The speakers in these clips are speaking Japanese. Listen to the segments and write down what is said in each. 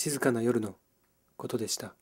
静かな夜のことでした。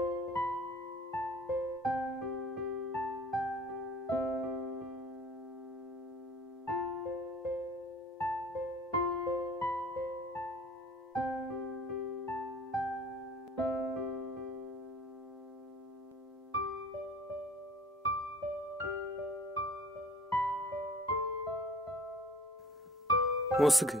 もうすぐ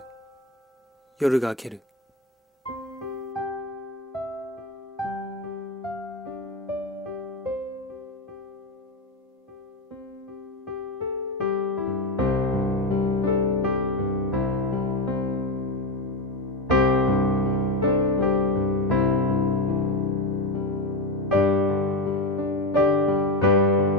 夜が明ける。